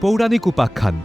পৌরাণিক উপাখ্যান।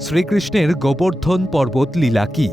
শ্রীকৃষ্ণের গোবর্ধন পর্বত লীলা কি?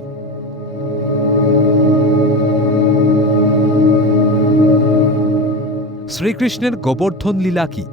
শ্রীকৃষ্ণের গোবর্ধন লীলা কি?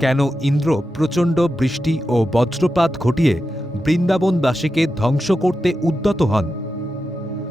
কেন ইন্দ্র প্রচণ্ড বৃষ্টি ও বজ্রপাত ঘটিয়ে বৃন্দাবনবাসীকে ধ্বংস করতে উদ্যত হন?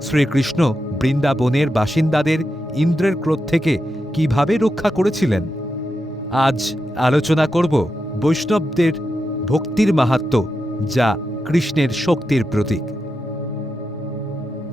শ্রীকৃষ্ণ বৃন্দাবনের বাসিন্দাদের ইন্দ্রের ক্রোধ থেকে কীভাবে রক্ষা করেছিলেন? আজ আলোচনা করব বৈষ্ণবদের ভক্তির মাহাত্ম্য যা কৃষ্ণের শক্তির প্রতীক।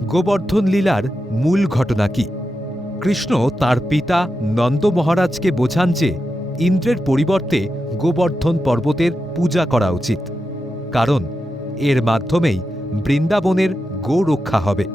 গোবর্ধন লীলার মূল ঘটনা কি? কৃষ্ণ তার পিতা নন্দ মহারাজকে বোঝান যে ইন্দ্রের পরিবর্তে গোবর্ধন পর্বতের পূজা করা উচিত, কারণ এর মাধ্যমেই বৃন্দাবনের গো রক্ষা হবে।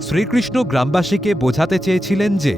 শ্রীকৃষ্ণ গ্রামবাসীকে বোঝাতে চেয়েছিলেন যে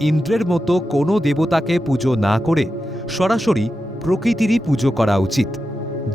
ইন্দ্রের মতো কোনো দেবতাকে পুজো না করে সরাসরি প্রকৃতিরই পুজো করা উচিত,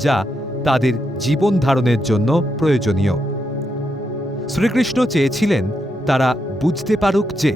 যা তাদের জীবন ধারণের জন্য প্রয়োজনীয়। শ্রীকৃষ্ণ চেয়েছিলেন তারা বুঝতে পারুক যে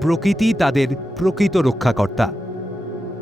প্রকৃতি তাদের প্রকৃত রক্ষাকর্তা।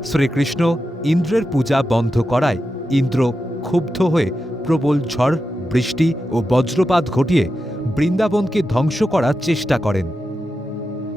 শ্রীকৃষ্ণ ইন্দ্রের পূজা বন্ধ করায় ইন্দ্র ক্ষুব্ধ হয়ে প্রবল ঝড়, বৃষ্টি ও বজ্রপাত ঘটিয়ে বৃন্দাবনকে ধ্বংস করার চেষ্টা করেন।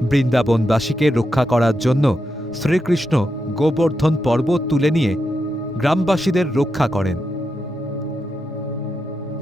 বৃন্দাবনবাসীকে রক্ষা করার জন্য শ্রীকৃষ্ণ গোবর্ধন পর্বত তুলে নিয়ে গ্রামবাসীদের রক্ষা করেন।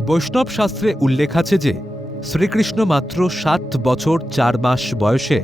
বৈষ্ণব শাস্ত্রে উল্লেখ আছে যে, শ্রীকৃষ্ণ মাত্র সাত বছর চার মাস বয়সে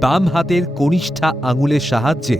বাম হাতের কনিষ্ঠা আঙুলের সাহায্যে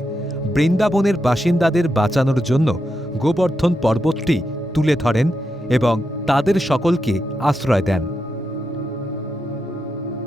বৃন্দাবনের বাসিন্দাদের বাঁচানোর জন্য গোবর্ধন পর্বতটি তুলে ধরেন এবং তাদের সকলকে আশ্রয় দেন।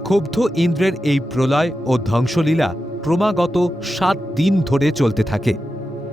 ক্ষুব্ধ ইন্দ্রের এই প্রলয় ও ধ্বংসলীলা ক্রমাগত সাত দিন ধরে চলতে থাকে।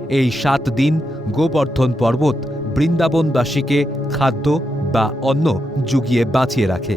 এই সাত দিন গোবর্ধন পর্বত বৃন্দাবনবাসীকে খাদ্য বা অন্ন জুগিয়ে বাঁচিয়ে রাখে।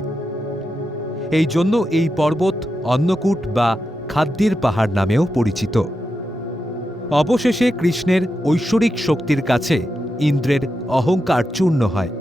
এই জন্য এই পর্বত অন্নকূট বা খাদ্যের পাহাড় নামেও পরিচিত। অবশেষে কৃষ্ণের ঐশ্বরিক শক্তির কাছে ইন্দ্রের অহংকার চূর্ণ হয়।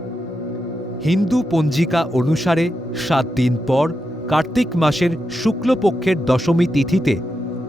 হিন্দু পঞ্জিকা অনুসারে সাত দিন পর কার্তিক মাসের শুক্লপক্ষের দশমী তিথিতে,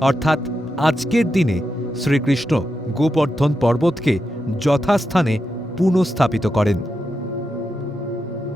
অর্থাৎ আজকের দিনে, শ্রীকৃষ্ণ গোবর্ধন পর্বতকে যথাস্থানে পুনঃস্থাপিত করেন।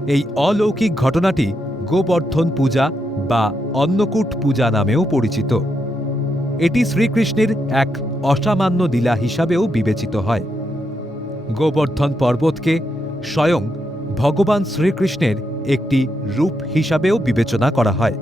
এই অলৌকিক ঘটনাটি গোবর্ধন পূজা বা অন্নকূট পূজা নামেও পরিচিত। এটি শ্রীকৃষ্ণের এক অসামান্য লীলা হিসাবেও বিবেচিত হয়। গোবর্ধন পর্বতকে স্বয়ং ভগবান শ্রীকৃষ্ণের একটি রূপ হিসাবেও বিবেচনা করা হয়।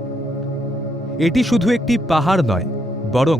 এটি শুধু একটি পাহাড় নয়, বরং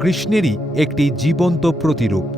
কৃষ্ণেরই একটি জীবন্ত প্রতিরূপ।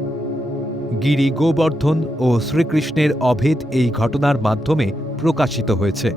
গিরি গোবর্ধন ও শ্রীকৃষ্ণের অভেদ এই ঘটনার মাধ্যমে প্রকাশিত হয়েছে,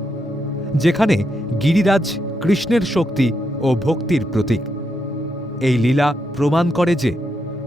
যেখানে গিরিরাজ কৃষ্ণের শক্তি ও ভক্তির প্রতীক। এই লীলা প্রমাণ করে যে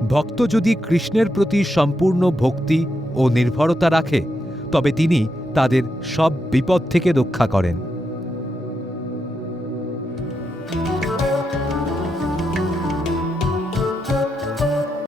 ভক্ত যদি কৃষ্ণের প্রতি সম্পূর্ণ ভক্তি ও নির্ভরতা রাখে তবে তিনি তাদের সব বিপদ থেকে রক্ষা করেন।